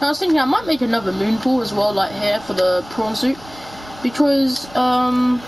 I was thinking I might make another moon pool as well, like here for the prawn suit, because um,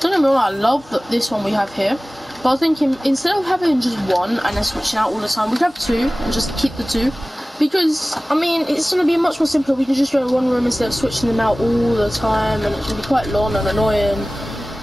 don't get me wrong, I love the, this one we have here. But I was thinking instead of having just one and then switching out all the time, we could have two and just keep the two. Because I mean, it's gonna be much more simpler. We can just go in one room instead of switching them out all the time, and it's gonna be quite long and annoying.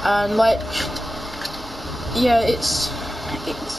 And like, yeah, it's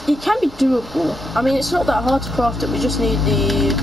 it, can be doable. I mean, it's not that hard to craft it. We just need the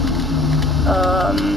um,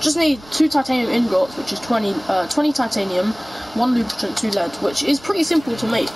just need two titanium ingots, which is 20, uh, 20 titanium, one lubricant, two lead, which is pretty simple to make.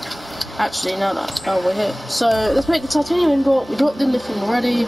Actually, now that uh, we're here, so let's make the titanium ingot. We got the lithium already.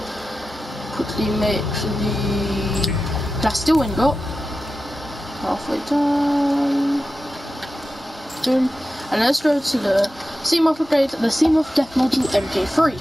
Quickly make the glass ingot. Halfway done. Boom. And let's go to the Seamoth upgrade, the Seamoth Depth Module MK3.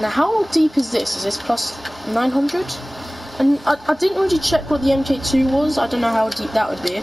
Now, how deep is this? Is this plus 900? And I, I didn't really check what the MK2 was. I don't know how deep that would be.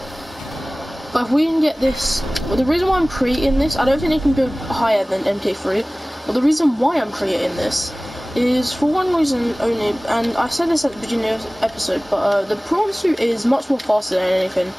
But if we can get this, well, the reason why I'm creating this, I don't think it can go higher than MK3. But the reason why I'm creating this is for one reason only, and I said this at the beginning of the episode, but uh, the prawn suit is much more faster than anything.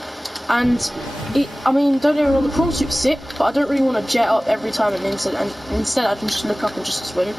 And it, I mean, don't get me wrong, the prawn suit's sick, but I don't really want to jet up every time and instead, and instead I can just look up and just swim.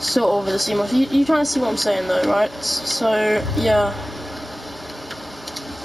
Sort of with the Seamoth. You, you kind of see what I'm saying though, right? So, yeah.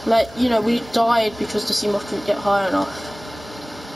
Like, you know, we died because the sea Seamoth couldn't get high enough.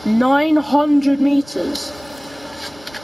900 meters!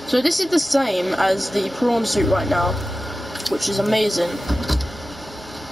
So this is the same as the prawn suit right now, which is amazing.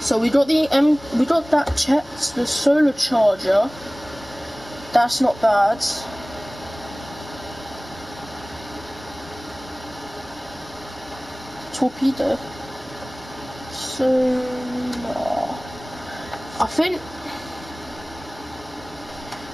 So we got the M, we got that checked, the solar charger. That's not bad. Torpedo. So I think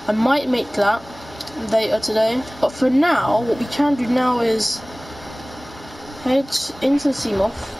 I might make that later today. But for now, what we can do now is head into Seamoth.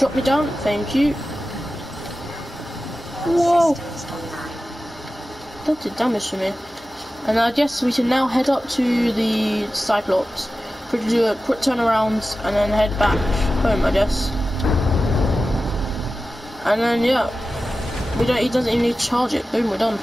Drop me down, thank you. Whoa! That did damage to me. And I guess we can now head up to the Cyclops. Quickly do a quick turnaround and then head back home, I guess. And then yeah, we don't. He doesn't even need to charge it. Boom, we're done.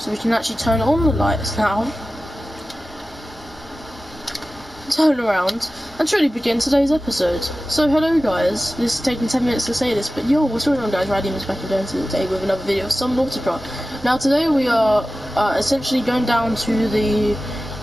So we can actually turn on the lights now. Turn around and truly begin today's episode. So hello guys, this is taking 10 minutes to say this, but yo, what's going on guys, Radium is back again today with another video of some Nauticraft. Now today we are uh, essentially going down to the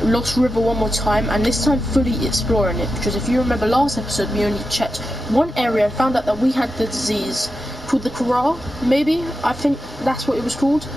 Lost River one more time, and this time fully exploring it, because if you remember last episode we only checked one area and found out that we had the disease called the Corral, maybe? I think that's what it was called.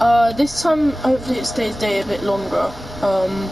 Uh, this time, hopefully it stays day a bit longer. Um,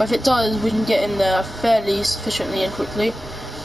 but if it does, we can get in there fairly sufficiently and quickly,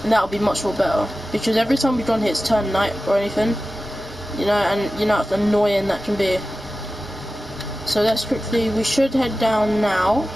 and that'll be much more better. Because every time we've gone here, it's turned night or anything, you know, and you know how annoying that can be. So let's quickly, we should head down now,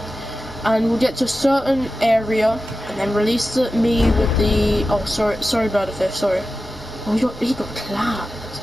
and we'll get to a certain area, and then release the, me with the, oh sorry, sorry fifth, sorry. Oh, he got, he got clapped.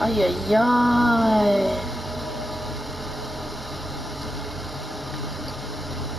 Ay, ay, ay.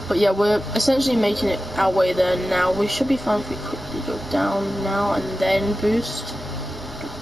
But yeah, we're essentially making it our way there now. We should be fine if we quickly go down now and then boost.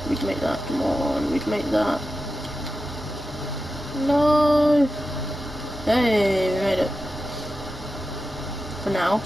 We can make that, come on, we can make that. No! Hey, we made it. For now.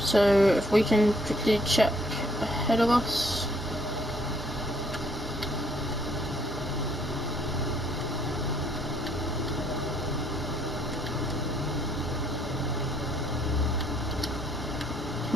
So, if we can quickly check ahead of us.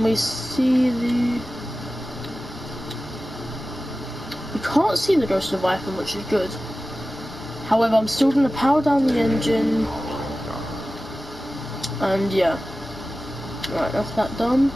We see the... We can't see the Ghost of Viper, which is good. However, I'm still going to power down the engine. And yeah. Right, that's that done.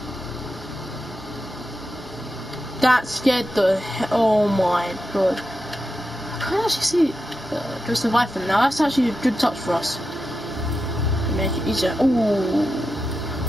That scared the oh my god. I can't actually see uh, Ghost of Viper now. That's actually a good touch for us. Make it easier. Ooh.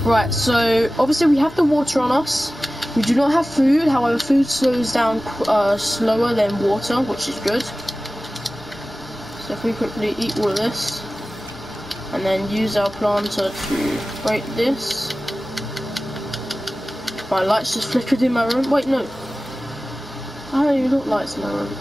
Right, so obviously we have the water on us. We do not have food, however food slows down uh, slower than water, which is good. So if we quickly eat all of this, and then use our planter to break this. My lights just flickered in my room. Wait, no. I don't even look lights in my room.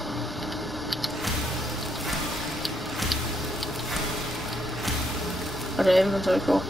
Okay, inventory cool.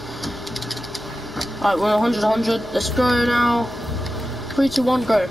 Alright, we're 100, 100. Let's go now. 3, 2, 1, go.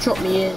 Drop me in.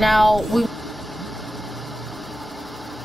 Now, we...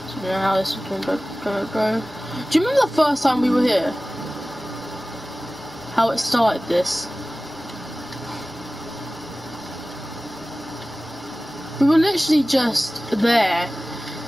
So, you know how this is going to go, go. Do you remember the first time we were here? How it started this? We were literally just there.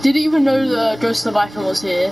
Didn't even know the Ghost of Leviathan was here.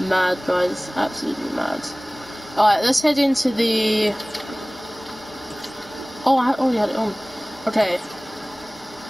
Mad, guys. Absolutely mad. Alright, let's head into the... Oh, I oh, already had it on. Oh. Okay.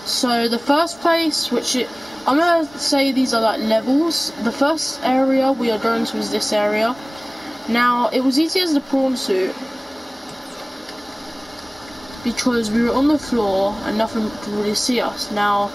So, the first place, which it... I'm gonna say these are like levels. The first area we are going to is this area. Now, it was easy as the prawn suit because we were on the floor and nothing could really see us. Now,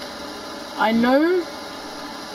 I know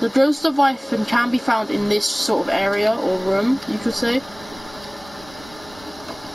the Ghost of Leviathan can be found in this sort of area or room, you could say.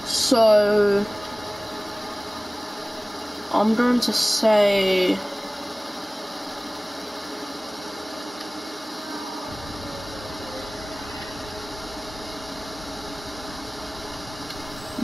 So, I'm going to say...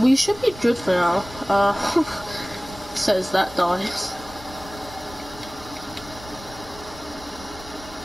We should be good for now. Uh, says that dies.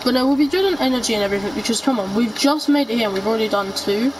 But no, we'll be good on energy and everything because come on, we've just made it here and we've already done two.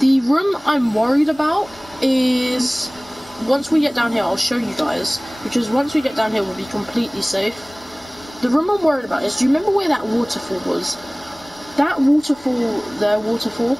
The room I'm worried about is once we get down here, I'll show you guys because once we get down here, we'll be completely safe. The room I'm worried about is, do you remember where that waterfall was? That waterfall, there, waterfall,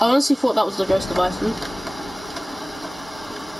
I honestly thought that was the Ghost of Iceland.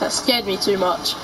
That scared me too much.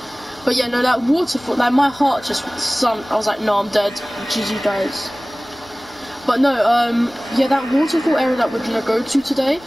But yeah, no, that waterfall, like my heart just sunk. I was like, no, I'm dead. GG guys. But no, um, yeah, that waterfall area that we're gonna go to today,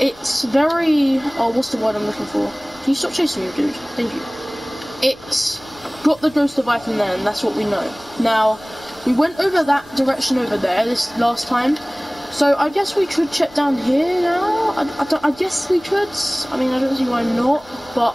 it's very, oh, what's the word I'm looking for? Can you stop chasing me, dude? Thank you. It's got the Ghost of Iceland there, and that's what we know. Now, we went over that direction over there this last time, so I guess we could check down here now. I, I, I, guess we could. I mean, I don't see why not. But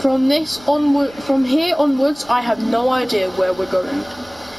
from this onward, from here onwards, I have no idea where we're going,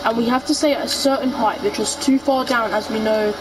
and we have to stay at a certain height because too far down, as we know,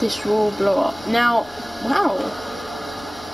this will blow up. Now, wow,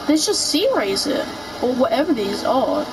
there's just sea rays here, or whatever these are.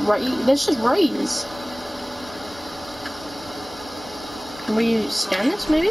Right, there's just rays. Can we scan this, maybe?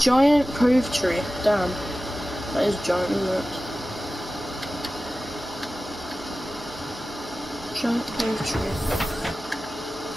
Giant cove tree. Damn. That is giant, isn't it?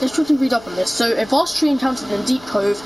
Let's quickly read up on this. So, a vast tree encountered in Deep Cove,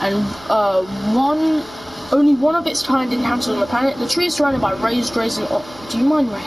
and uh, one, only one of its kind encountered on the planet. The tree is surrounded by rays grazing. Oh, do you mind, Ray?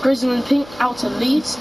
Grazing on pink outer leaves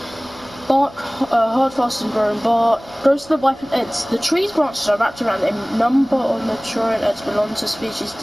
bark, uh, hard, fast, and growing bark. Grows to the of eds. The tree's branches are wrapped around a number of maturing eds belong to species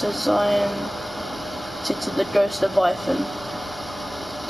designed to the ghost of Leviathan.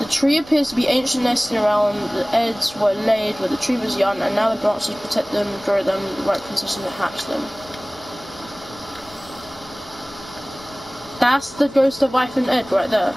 The tree appears to be ancient nesting around the eggs were laid where the tree was young, and now the branches protect them, grow them, the right conditions to hatch them. That's the ghost of Leviathan Ed right there.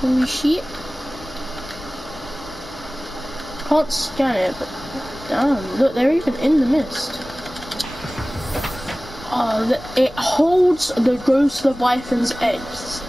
Holy shit. Can't scan it, but damn, look, they're even in the mist. Oh, it holds the Ghost Leviathan's eggs.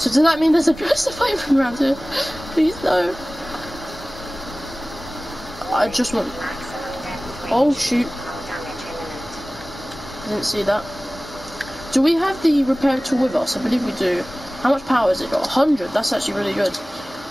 So does that mean there's a Ghost Leviathan around here? Please no. I just want... Oh shoot. I Didn't see that. Do we have the repair tool with us? I believe we do. How much power has it got? 100. That's actually really good.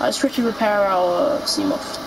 let's quickly repair our uh, Seamoth.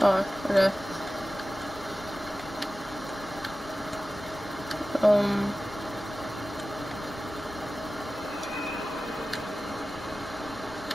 Oh, okay. Um.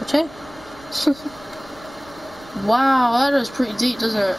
Okay. wow, that is pretty deep, doesn't it?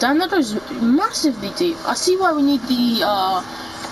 Damn, that goes massively deep. I see why we need the uh,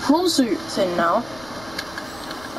prawn suit thing now.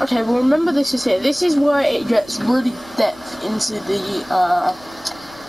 Okay, well remember this is here. This is where it gets really depth into the uh,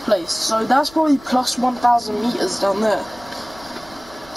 place. So that's probably plus 1,000 meters down there.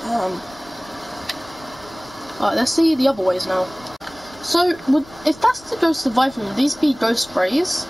Damn. Alright, let's see the other ways now. So, would, if that's the ghost Viper, would these be ghostrays?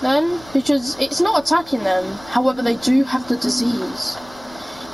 Then, because it's not attacking them, however they do have the disease.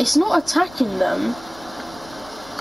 It's not attacking them.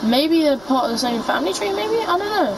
Maybe they're part of the same family tree, maybe? I don't know.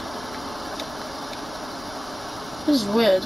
This is weird.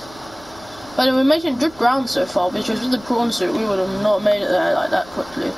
But we're making good ground so far, because with the prawn suit, we would have not made it there like that quickly.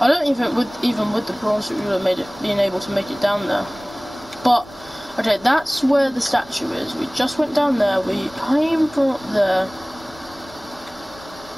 I don't even with even with the suit we would have made it being able to make it down there. But okay, that's where the statue is. We just went down there. We came from there.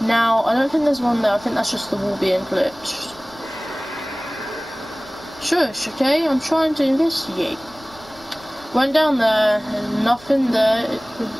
Now I don't think there's one there. I think that's just the wall being glitched. Shush, okay? I'm trying to investigate. Went down there, nothing there,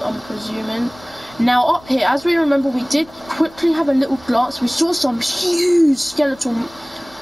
I'm presuming. Now up here, as we remember, we did quickly have a little glance. We saw some huge skeletal,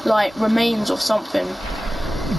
like, remains of something.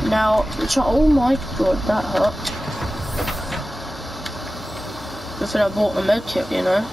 Now, oh my god, that hurt. Good thing I bought the med kit, you know.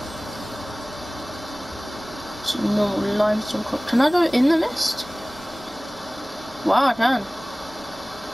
Some normal limestone. Can I go in the mist? Wow, I can.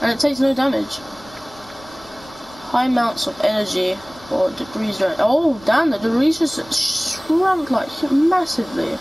And it takes no damage. High amounts of energy or degrees oh damn the degrees just shrunk like massively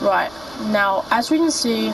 right now as we can see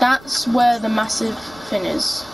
that's where the massive fin is.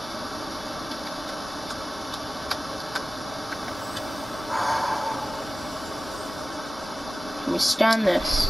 Can we scan this?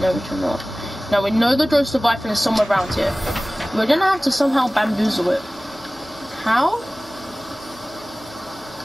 No we cannot now we know the ghost of Viper is somewhere around here. We're gonna have to somehow bamboozle it. How?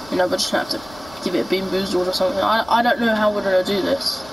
You know, we're just gonna have to give it a bean boozled or something. I, I don't know how we're gonna do this.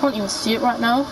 Can't even see it right now.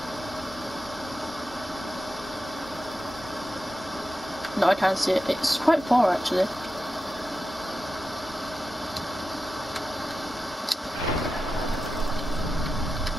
No, I can't see it. It's quite far actually.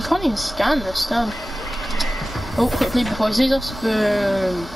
can't even scan this down. Oh, quickly before he sees us. Boom.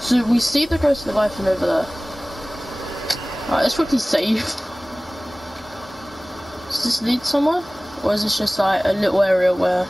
So we see the ghost of the Leviathan over there. Alright, let's quickly save. Does this lead somewhere? Or is this just like a little area where...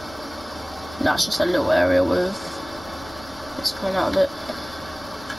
That's just a little area with... Let's coming out of it.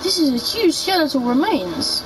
This is a huge skeletal remains.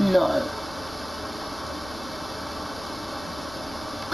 No.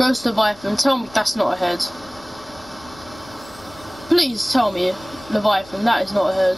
Ghost Leviathan, tell me that's not a head. Please tell me, Leviathan, that is not a head.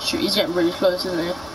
Shoot, he's getting really close, isn't he?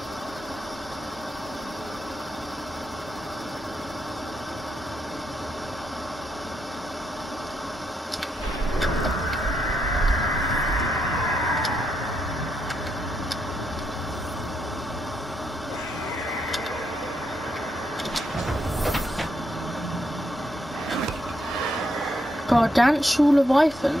Gargantuan Leviathan.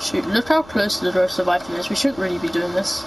Shoot, look how close the Ghost Leviathan is. We shouldn't really be doing this.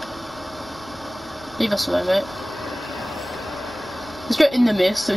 Leave us alone, mate. Let's get in the mist. So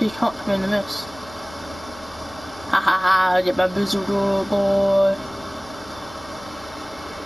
you can't come in the mist. Ha ha ha, get bamboozled, boy.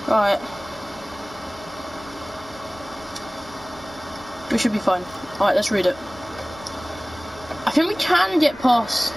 Right. We should be fine. Alright, let's read it. I think we can get past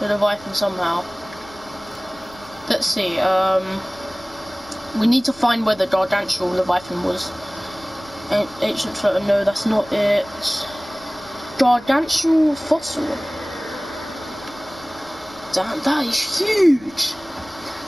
the Leviathan somehow. Let's see, um... We need to find where the Gargantuan Leviathan was. Ancient floater, no, that's not it. Gargantuan fossil. Damn, that is huge!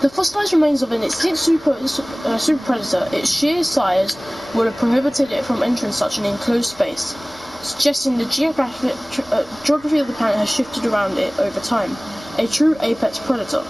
The fossilized remains of an extinct super, uh, super predator, its sheer size would have prohibited it from entering such an enclosed space, suggesting the geographic, uh, geography of the planet has shifted around it over time. A true apex predator.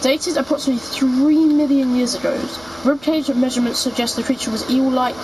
Dated approximately 3 million years ago, ribcage measurements suggest the creature was eel-like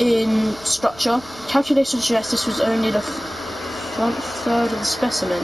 in structure. Calculations suggest this was only the front third of the specimen.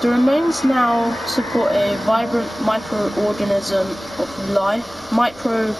The remains now support a vibrant microorganism of life, micro,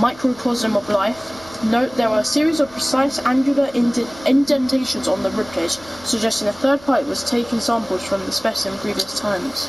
microcosm of life. Note there are a series of precise angular indentations on the ribcage, suggesting a third party was taking samples from the specimen previous times.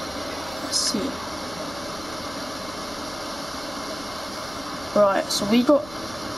Let's see. Right, so we got...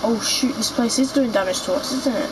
Oh shoot, this place is doing damage to us, isn't it?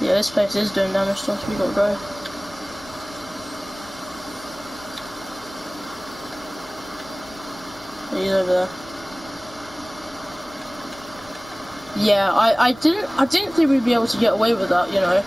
Yeah, this place is doing damage to us, we gotta go. He's over there. Yeah, I, I didn't I didn't think we'd be able to get away with that, you know.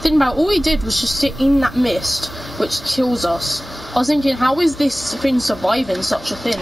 Think about all we did was just sit in that mist, which kills us. I was thinking, how is this thing surviving such a thing?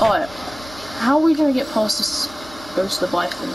Alright, how are we gonna get past this ghost leviathan?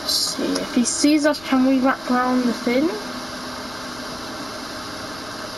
Let's see, if he sees us, can we wrap around the thing?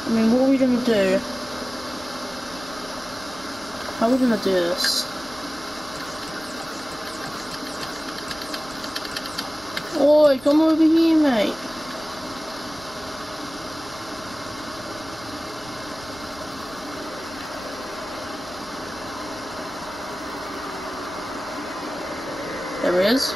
I mean, what are we gonna do? How are we gonna do this? Oi, come over here, mate. there There is.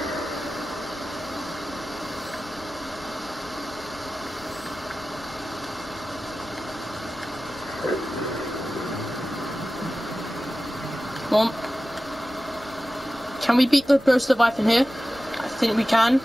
Beat the Ghost of Leviathan here? I think we can.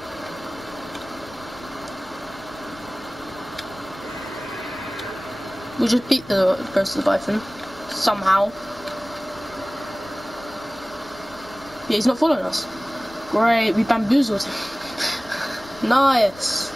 We just beat the Ghost of Leviathan. Somehow. Yeah, he's not following us. Great, we bamboozled him. nice.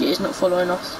Yeah, he's not following us.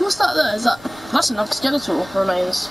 What's that there? Is that... That's enough skeletal remains.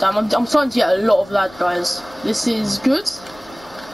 Damn, I'm, I'm starting to get a lot of that, guys. This is good,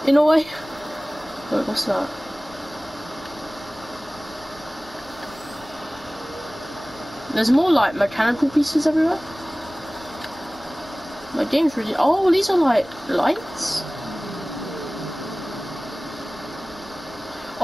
in a way. Wait, what's that? There's more, like, mechanical pieces everywhere. My game's really... Oh, these are, like, lights?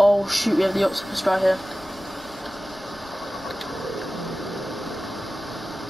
Oh shoot, we have the octopus guy here.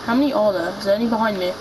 How many are there? Is there any behind me?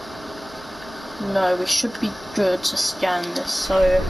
No, we should be good to scan this, so...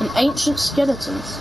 An ancient skeletons.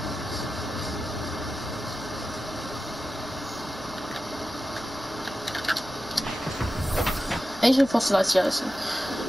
Ancient fossilized skeleton.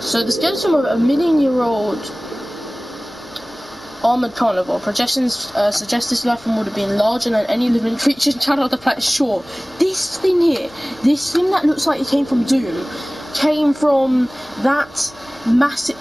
So the skeleton of a million year old armored carnivore. Projections uh, suggest this life form would have been larger than any living creature in on the planet. Sure, this thing here, this thing that looks like it came from Doom, came from that massive.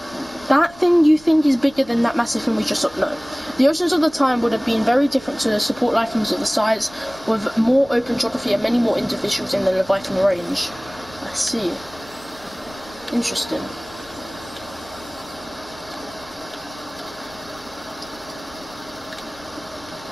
That thing you think is bigger than that massive thing we just saw? No. The oceans of the time would have been very different to the support life forms of the size, with more open geography and many more individuals in the Leviathan range. I see. Interesting.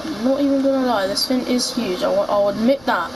I'm not even gonna lie, this thing is huge. I will, I'll admit that.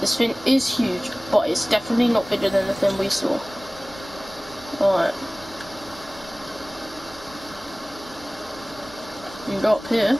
This fin is huge, but it's definitely not bigger than the fin we saw. Alright. You go up here.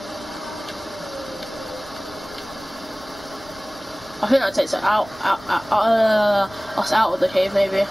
I think that takes it out, out, out uh, us out of the cave, maybe.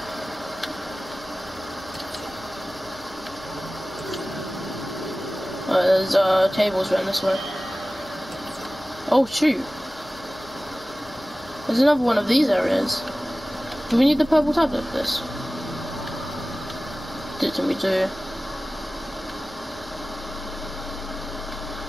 Uh, there's uh, tables running this way. Oh shoot. There's another one of these areas. Do we need the purple tablet for this? Didn't we do?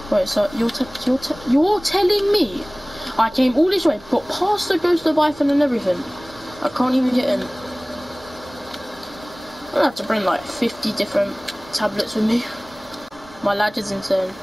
Wait, so you're you're you're telling me I came all this way, got past the ghost of Leviathan and everything. I can't even get in. I'm gonna have to bring like 50 different tablets with me. My lag is insane.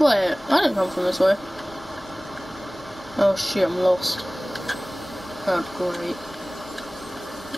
Wait, I didn't come from this way. Oh shit, I'm lost. Oh great.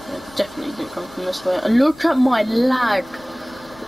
I definitely didn't come from this way. Look at my lag!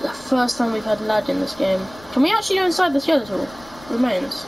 The first time we've had lag in this game. Can we actually go inside the skeletal remains?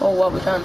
Oh well we can.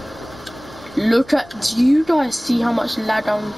Look at do you guys see how much lag I'm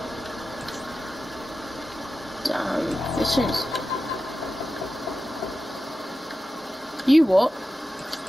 Damn this is You what?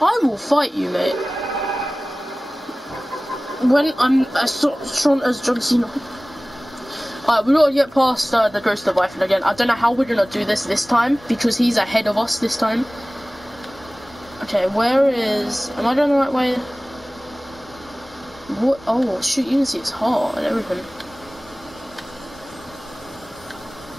I will fight you mate. When I'm as strong as John Cena. Alright, we gotta get past uh, the Ghost of Leviathan again. I don't know how we're gonna do this this time, because he's ahead of us this time. Okay, where is... Am I going the right way? What? Oh, shoot, you can see it's hot and everything.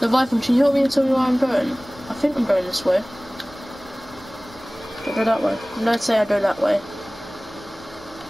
Leviathan, can you help me and tell me where I'm going? I think I'm going this way. Go that way? Let's say I go that way.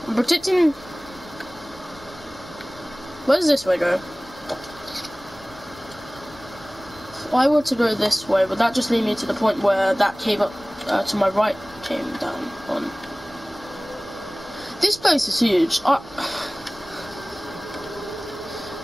I'm protecting... Where does this way go? If I were to go this way, would that just lead me to the point where that cave up uh, to my right came down on? This place is huge. I...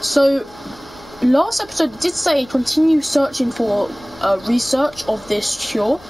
So, last episode did say continue searching for uh, research of this cure.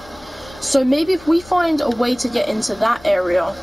So maybe if we find a way to get into that area,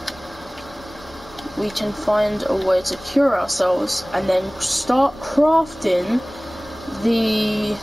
we can find a way to cure ourselves and then start crafting the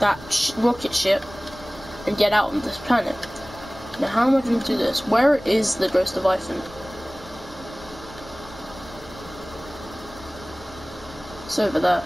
that sh rocket ship and get out on this planet. Now, how am I going to do this? Where is the Ghost of? It's over there.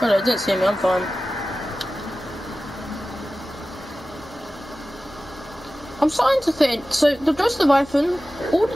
Oh, no, it didn't see me, I'm fine. I'm starting to think, so the Ghost Leviathan, all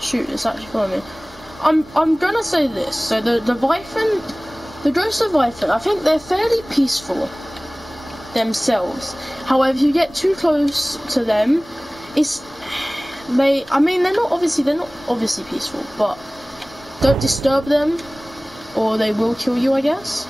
Shoot, it's actually following me. I'm, I'm gonna say this, so the, the Leviathan, the Ghost Leviathan, I think they're fairly peaceful themselves. However, if you get too close to them, it's, they, I mean, they're not obviously, they're not obviously peaceful, but don't disturb them, or they will kill you, I guess.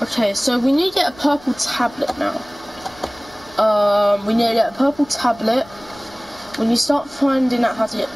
Okay, so we need to get a purple tablet now. Um, we need to get a purple tablet. When you start finding out how to get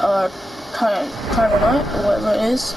uh, chironite or whatever it is,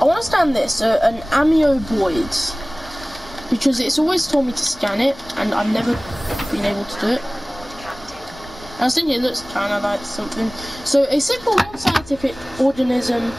I want to scan this, uh, an amoeboid, because it's always told me to scan it, and I've never been able to do it. I was thinking it looks kind of like something. So a simple non-scientific organism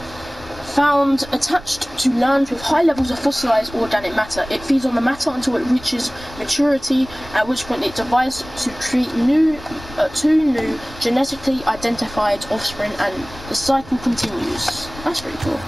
found attached to land with high levels of fossilized organic matter. It feeds on the matter until it reaches maturity, at which point it divides to create new, uh, two new genetically identified offspring, and the cycle continues. That's pretty cool.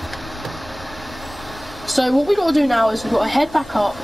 So what we got to do now is we've got to head back up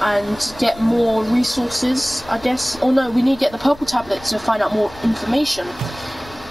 and get more resources, I guess. Or no, we need to get the purple tablet to find out more information.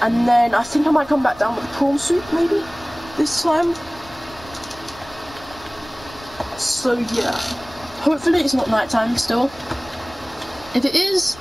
And then I think I might come back down with the prawn suit, maybe? this time. So yeah, hopefully it's not nighttime still. If it is,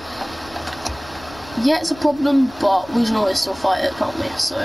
yeah, it's a problem, but we can always still fight it, can't we? So,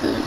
boom.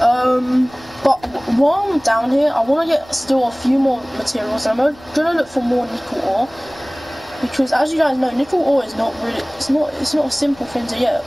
Um, but while I'm down here, I want to get still a few more materials. I'm gonna look for more nickel ore because, as you guys know, nickel ore is not really, it's not, it's not a simple thing to get.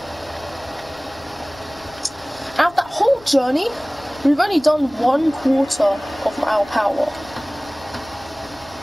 Out that whole journey, We've only done one quarter of our power.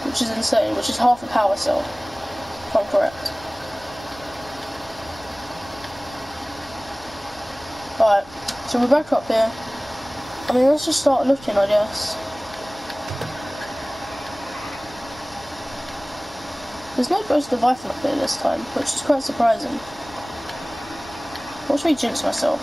Which is insane, which is half a power cell, if I'm correct. Right, so we're back up here. I mean, let's just start looking, I guess. There's no Ghost Leviathan up there this time, which is quite surprising. Watch me jinx myself.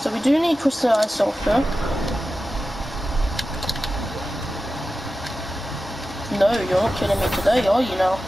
So we do need crystallized sulfur. No, you're not killing me today, are you now?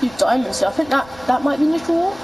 You diamonds, I think that, that might be nickel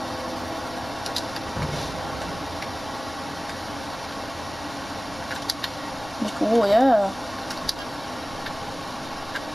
ore, yeah.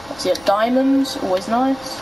Let's see, diamonds, always nice.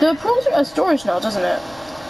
The prawns has storage now, doesn't it?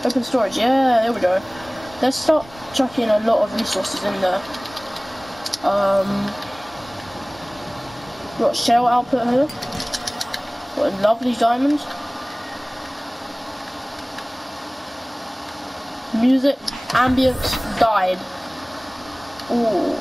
Open storage, yeah, there we go. Let's start chucking a lot of resources in there. Um, got shale outcrop here. What a lovely diamond. Music, ambience, died. Ooh.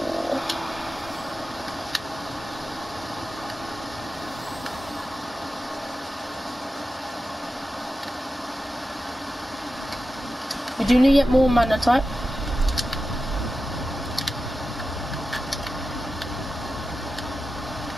We do need to get more magnetite.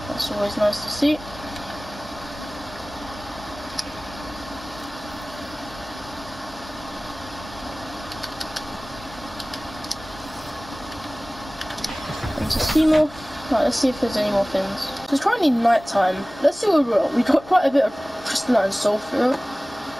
That's always nice to see. And to see more. Right, let's see if there's any more things. So it's currently night time. Let's see what we got. We got quite a bit of crystalline sulfur.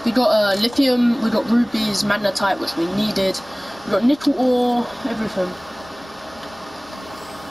We got uh, lithium, we got rubies, magnetite, which we needed. We got nickel ore, everything.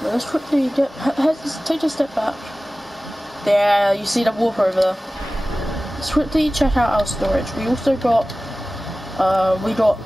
Let's quickly get, take a step back. There, you see the water over there. Let's quickly check out our storage. We also got, uh, we got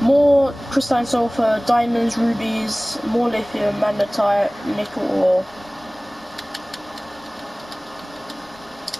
more crystalline sulfur, diamonds, rubies, more lithium, magnetite, nickel ore.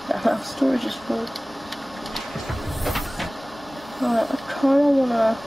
Our storage is full. Alright, I kinda wanna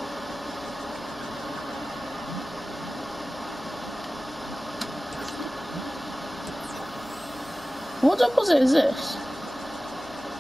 What deposit is this?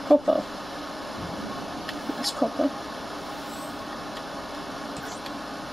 Copper. That's copper.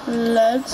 Lead.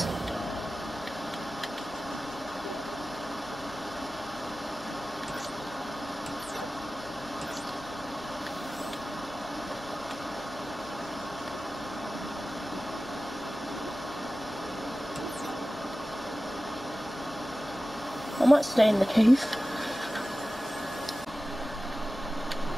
Stay in the cave.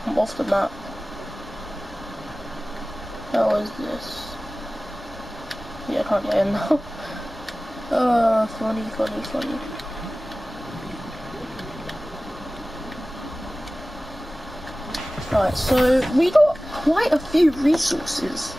I'm off the map. How is this? Yeah, I can't get in now. oh, funny, funny, funny. Right, so we got quite a few resources.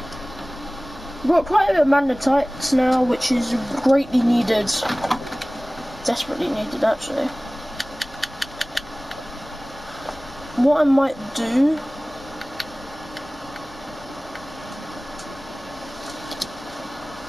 We've got quite a bit of magnetites now, which is greatly needed. Desperately needed, actually. what I might do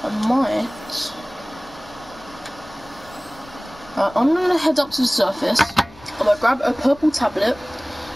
I might uh, I'm gonna head up to the surface. I'm gonna grab a purple tablet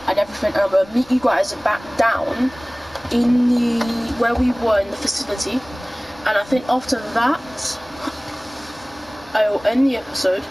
and everything and I'm gonna meet you guys back down in the where we were in the facility. And I think after that I will end the episode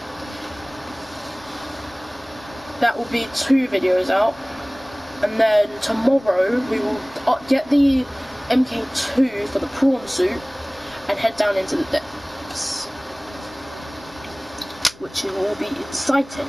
that will be two videos out. And then tomorrow we will uh, get the MK2 for the prawn suit and head down into the depths which will be exciting.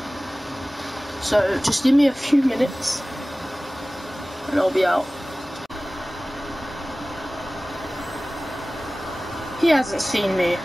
So just give me a few minutes and I'll be out. He hasn't seen me.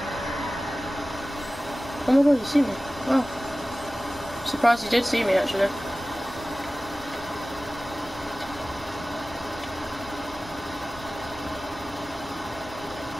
Oh my god you see me? Wow surprised he did see me actually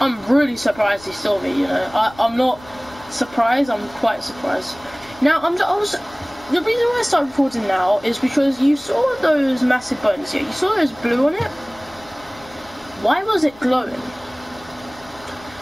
I'm really surprised he saw me, you know. I, I'm not surprised, I'm quite surprised. Now, I'm I was, the reason why I started recording now is because you saw those massive buttons here. You saw those blue on it? Why was it glowing?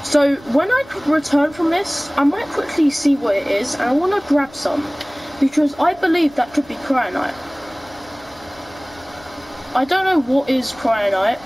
So, when I return from this, I might quickly see what it is, and I want to grab some, because I believe that could be cryonite. I don't know what is cryonite.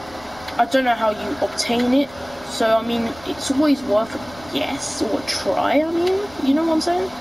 I don't know how you obtain it. So, I mean, it's always worth a guess or a try, I mean, you know what I'm saying?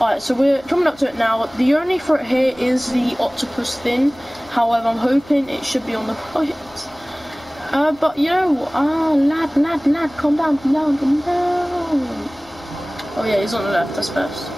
Alright, so we're coming up to it now. The only threat here is the octopus thing. However, I'm hoping it should be on the right. Uh, but you know, ah, oh, lad, lad, lad, calm down, calm down, calm down. Oh yeah, he's on the left, that's best.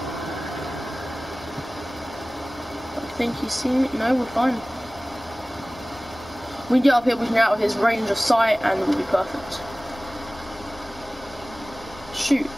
I think he's seen it. No, we're fine. We get up here, we can get out of his range of sight, and we'll be perfect. Shoot.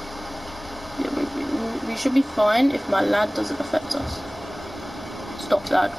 Yeah, we, we, we should be fine if my lad doesn't affect us. Stop, lad.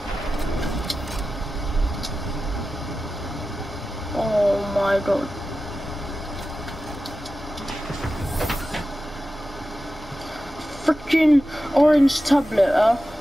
Oh my god. Freaking orange tablet, huh?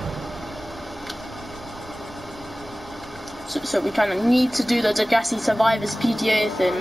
So, so we kind of need to do the Degasi Survivors PDA thing.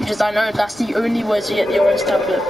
Because I know that's the only way to get the orange tablet.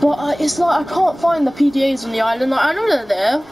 But uh, it's like I can't find the PDAs on the island. Like, I know they're there,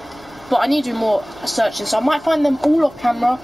but I need to do more searching. So I might find them all off camera,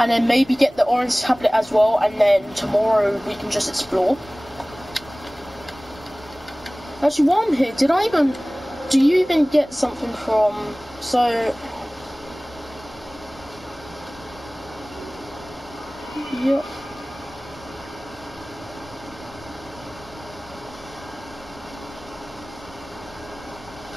and then maybe get the orange tablet as well. And then tomorrow we can just explore. Actually, while I'm here, did I even do you even get something from so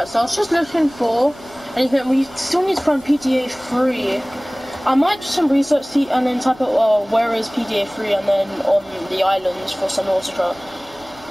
yeah so I was just looking for anything. We still need to find PDA 3. I might do some research and then type out well, where is PDA 3 and then on the islands for Subnautica.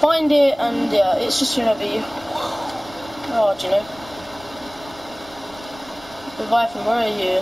Find it and yeah, it's just gonna be oh, hard, you know? Leviathan, where are you?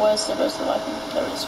Where's the rest of Leviathan? There it is.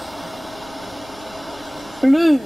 Blue!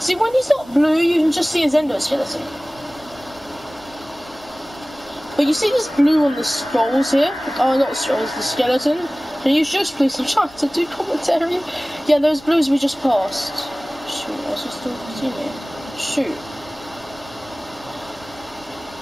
See when he's not blue you can just see his endoskeleton. But you see this blue on the skulls here? Oh, not skulls, the skeleton. Can you just please? I'm trying to do commentary. Yeah, those blues we just passed. Shoot, I just still continue. Shoot.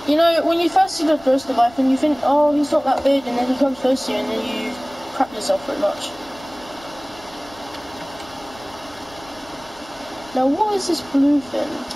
You know, when you first see the Ghost of Life and you think, oh, he's not that big, and then he comes close to you and then you crap yourself pretty much. Now, what is this blue thing?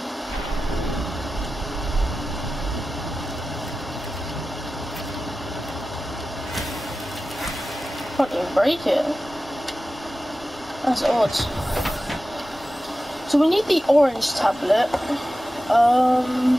Even break it. That's odd. So we need the orange tablet. Um...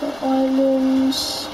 The islands...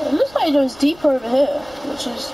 It looks like it goes deeper over here, which is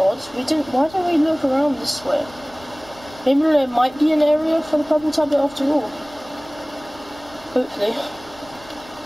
odd. We didn't. Why don't we look around this way? Maybe there might be an area for the purple tablet after all. Hopefully.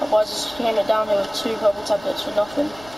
Otherwise I just came it down here with two bubble tablets for nothing.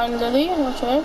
Finally, okay.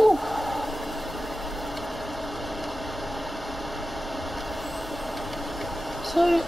Ooh. So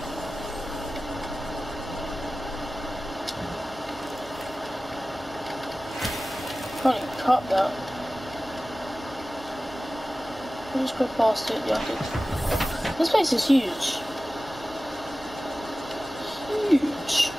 can't cut that. I'll just go past it, yeah. This place is huge. Huge.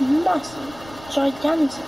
Massive. Gigantic.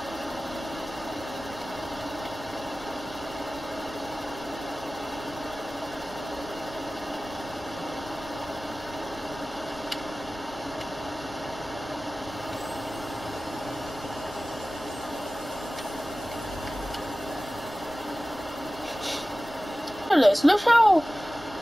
ridiculous. Look how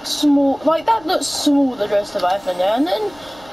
small, like that looks small, the Ghost Leviathan, yeah? And then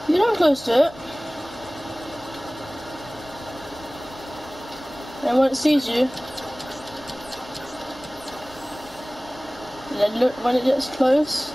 you don't close to it. And when it sees you, then look, when it gets close,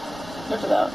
look at that.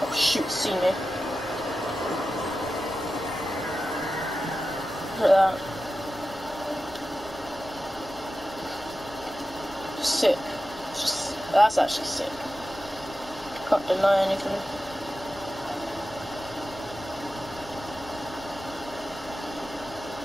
Oh shoot, see me. Look at that. Sick. Just, that's actually sick. Can't deny anything.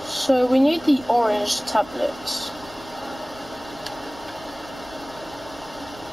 So we need the orange tablets.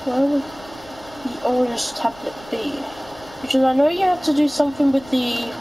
Where would the orange tablet be? Because I know you have to do something with the...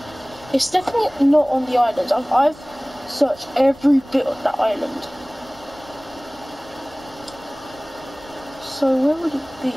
It's definitely not on the island. I've, I've searched every bit of that island. So where would it be?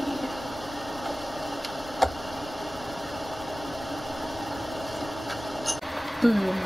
Boom.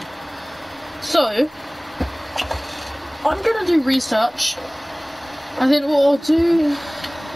So, I'm gonna do research. I think what I'll do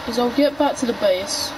is I'll get back to the base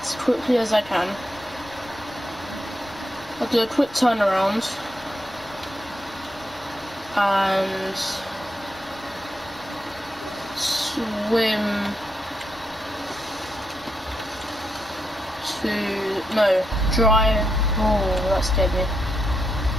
as quickly as I can. I'll do a quick turnaround and swim to no drive. Oh, that scared me.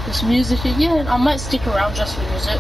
This music again. I might stick around just for music.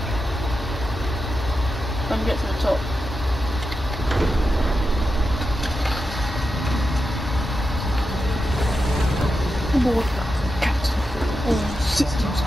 When we get to the top. Oh, systems.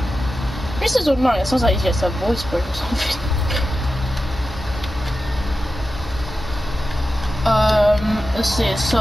This is annoying. It sounds like he's just a voice break or something. um, let's see. So,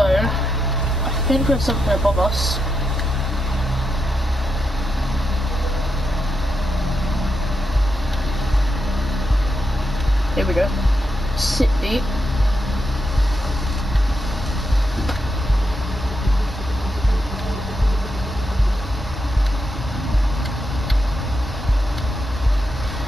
think have something above us. Here we go. Sit deep.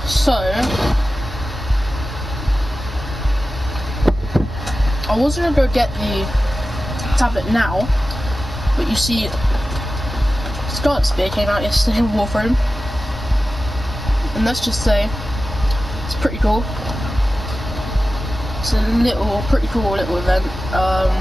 So, I was gonna go get the tablet now, but you see, Scarlet Spear came out yesterday in Warframe, and let's just say, it's pretty cool. It's a little, pretty cool little event. Um,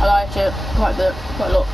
I like it quite a bit, quite a lot.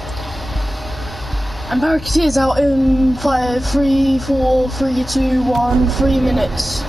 And Barricade is out in five, three, four, three, two, one, three minutes.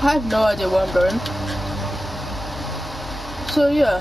I have no idea where I'm going. So yeah.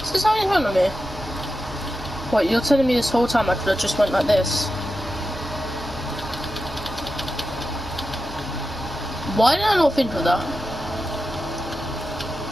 Is this how you of me? Wait, you're telling me this whole time I could have just went like this? Why did I not think of that?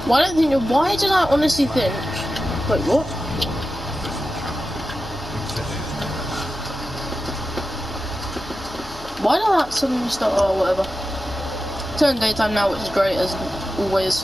Why don't think? Why did I honestly think? Wait, what? Why did that suddenly start? Oh, whatever. Turn daytime now, which is great as always.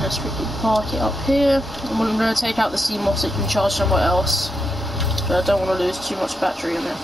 Let's quickly park it up here. I'm going to take out the Seamoth so it can charge somewhere else. But I don't want to lose too much battery in there.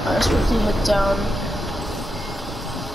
Right, let's quickly head down.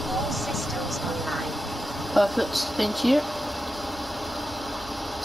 All systems online. Perfect, thank you.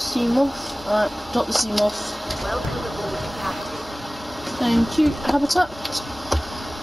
Seamoth. Alright, got the Seamoth. Welcome. Thank you, Habitat.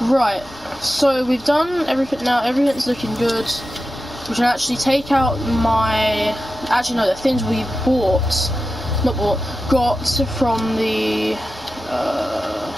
Right, so we've done everything now, everything's looking good. We can actually take out my, actually no, the things we bought, not bought, got from the uh,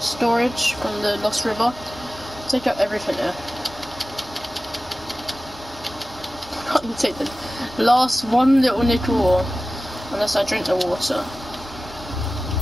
storage from the Lost River. Take out everything there. Can't take the last one little nickel, unless I drink the water.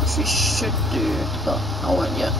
Which we should do, but I won't yet.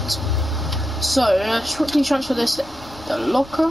So, let's quickly transfer this to the locker.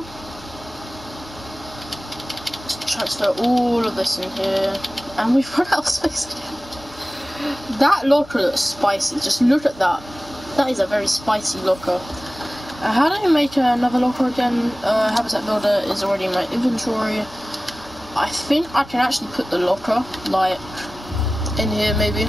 Let's transfer all of this in here. And we've run out of space again. That locker looks spicy. Just look at that. That is a very spicy locker. Uh, how do I make another locker again? Uh, Habitat Builder is already in my inventory. I think I can actually put the locker, like, in here maybe.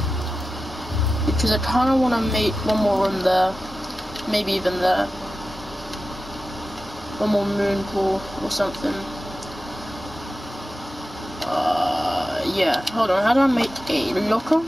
Because I kind of want to make one more room there. Maybe even there. One more moon pool or something. Uh, yeah, hold on. How do I make a locker?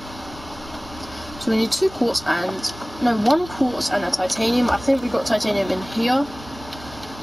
So we need two quartz and no one quartz and a titanium. I think we got titanium in here.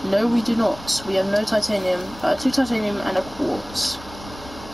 No, we do not. We have no titanium. Uh, two titanium and a quartz.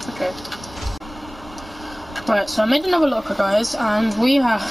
Okay. Right, so I made another locker, guys, and we have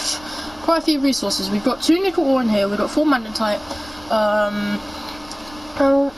quite a few resources. We've got two nickel ore in here. We've got four magnetite. Um, oh,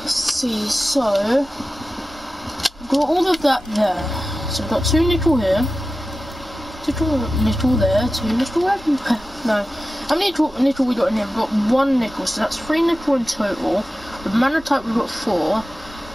let's see. So, we've got all of that there. So we've got two nickel here. Two nickel there. Two nickel everywhere. No. How many nickel, nickel we got in here? We've got one nickel, so that's three nickel in total. With magnetite, we've got four.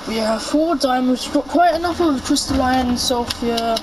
We have four diamonds. We've got quite enough of crystalline, sulfur.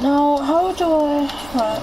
Now, how do I... Right.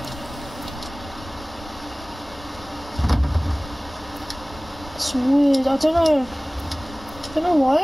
It's weird. I don't know. I don't know why.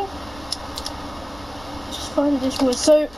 I just find this weird. So,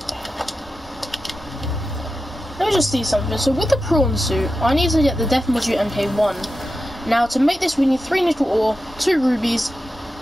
let me just see something. So with the prawn suit, I need to get the Depth Module MK1. Now to make this we need 3 nickel ore, 2 rubies,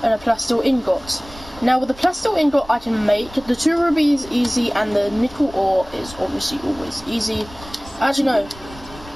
and a plasteel ingot. Now with the plasteel ingot I can make, the 2 rubies easy and the nickel ore is obviously always easy. As you know,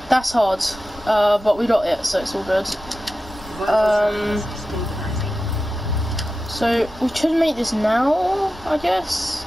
that's hard, uh, but we got it so it's all good. Um, so we could make this now, I guess.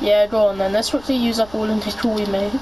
Yeah, go on then. Let's quickly use up all the nickel we made.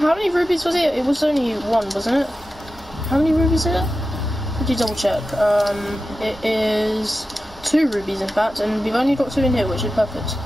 How many rubies was it? It was only one, wasn't it? How many rubies is it? You double check? Um, it is two rubies in fact, and we've only got two in here, which is perfect.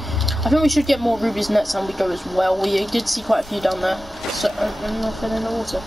I think we should get more rubies next time we go as well. We did see quite a few down there. So, I'm not in the water.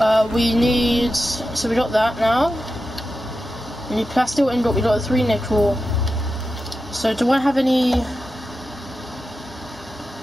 Uh, we need, so we got that now. We need plasteel ingot, we got the three nickel. So do I have any...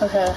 Okay.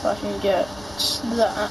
So I can get that.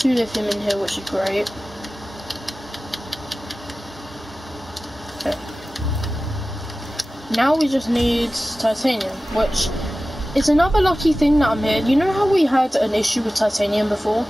Two lithium in here, which is great. Okay. Now we just need titanium, which is another lucky thing that I'm here. You know how we had an issue with titanium before?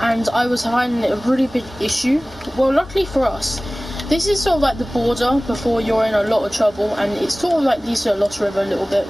And I was it a really big issue? Well, luckily for us, this is sort of like the border before you're in a lot of trouble, and it's sort of like leads to a lost river a little bit.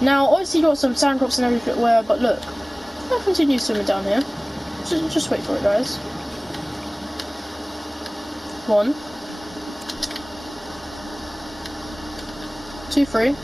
Now, obviously, you got some sand crops and everything where, but look, I'll continue swimming down here. Just, just wait for it, guys. One, two, three.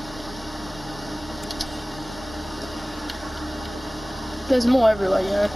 There's more everywhere, you know.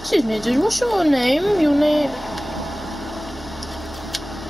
Excuse me, dude. What's your name? Your name.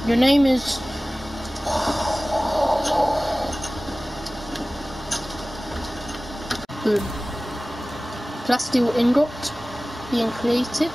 Your name is. Boom. Plasteel ingot being created.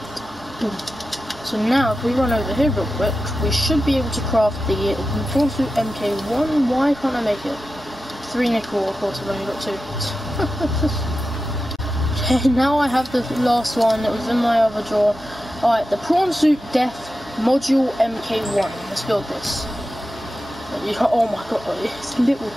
So now, if we run over here real quick, we should be able to craft the Forsuit MK1. Why can't I make it? Three nickel, of course, I've only got two. Okay, now I have the last one that was in my other drawer. Alright, the Prawn Suit Depth Module MK1. Let's build this. Oh my god, it's little,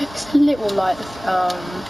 it's little like, um,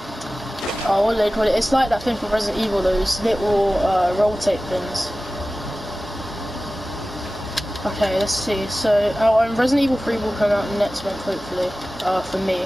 oh, what do they call it? It's like that thing from Resident Evil, those little uh, roll tape things. Okay, let's see. So, oh, Resident Evil 3 will come out next month, hopefully, uh, for me.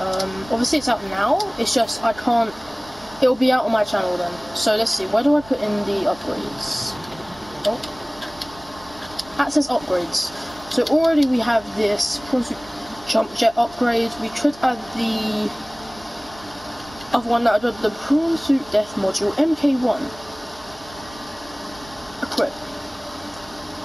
Um, obviously it's out now, it's just I can't It'll be out on my channel then. So let's see, where do I put in the upgrades? Oh. Access upgrades. So already we have this jump jet upgrade. We could add the other one that I did, the prawn suit depth module MK1. Equip.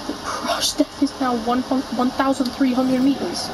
The crush depth is now 1,300 meters.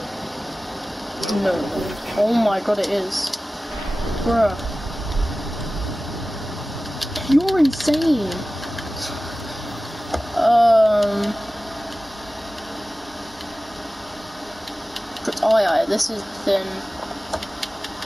No. Oh my god, it is. Bruh. You're insane. Um. Aye aye, this is then.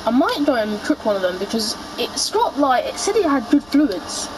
I might go and cook one of them because it's got like it said it had good fluids,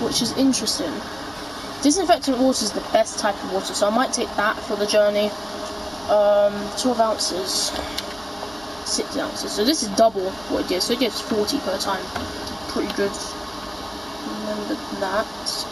which is interesting. Disinfectant water is the best type of water, so I might take that for the journey. Um, 12 ounces, 6 ounces. So this is double what it gives, so it gives 40 per time. Pretty good. Remember that.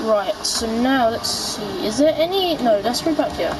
Right, so now let's see. Is there any. No, let's go back here.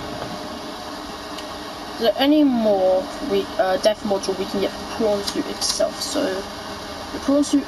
There any more we, uh, depth module we can get from Prawn Suit itself? So, the Prawn Suit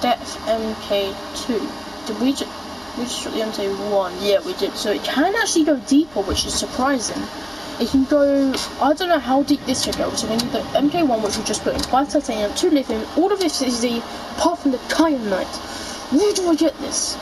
Depth MK2. Did we just. We just got the MK1, yeah we did. So it can actually go deeper, which is surprising. It can go, I don't know how deep this should go. So we need the MK1, which we just put in 5 titanium, 2 lithium, all of this is the, apart from the kyanite. Where do I get this?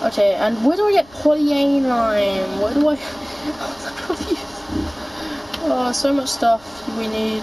Okay, and where do I get polyaniline? Where do I... Oh, so much stuff we need.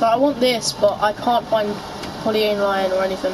But I want this, but I can't find polyaniline or anything.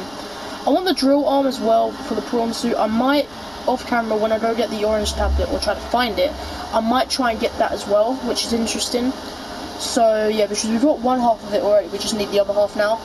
I want the drill arm as well for the prawn suit. I might, off camera, when I go get the orange tablet or try to find it, I might try and get that as well, which is interesting. So yeah, because we've got one half of it already, we just need the other half now.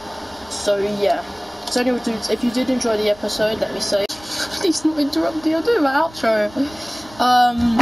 So yeah. So anyway, dudes, if you did enjoy the episode, let me say, please not interrupt me. I'll do my outro. Um,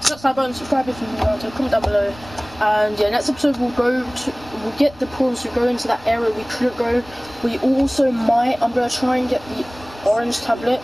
subscribe button, subscribe if you want to, comment down below. And yeah, next episode we'll go to, we'll get the prawns to go into that area we couldn't go. We also might, I'm gonna try and get the orange tablet.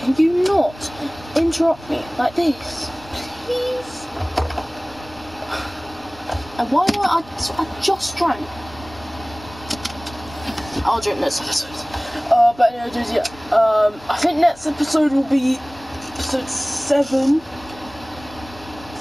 Can you not interrupt me like this, please? And why do I, I, just drank? I'll drink next episode. Uh, but anyway, yeah. Um, I think next episode will be episode seven.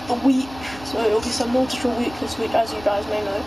a week, so it'll be Subnautica week this week, as you guys may know.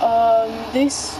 Um, this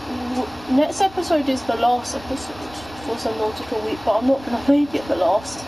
next episode is the last episode for Subnautica week, but I'm not gonna make it the last.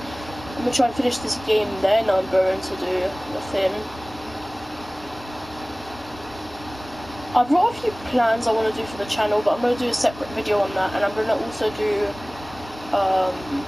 I'm gonna try and finish this game, then I'm going to do the thing. I've got a few plans I want to do for the channel, but I'm going to do a separate video on that, and I'm going to also do um,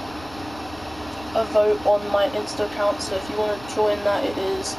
a vote on my Insta account. So if you want to join that, it is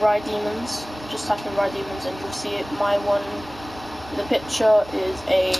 Rydemons. Just type in Rydemons, and you'll see it. My one, the picture is a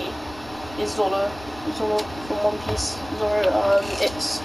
is Zoro, Zoro from One Piece. Zoro, um, it's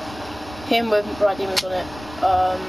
him with Rydemons on it. Um,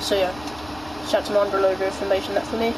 so yeah, shout out to under logo for making that for me.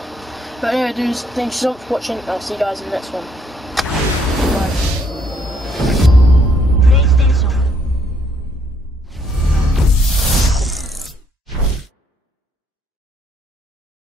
But anyway, dudes, thank you so much for watching. I'll see you guys in the next one.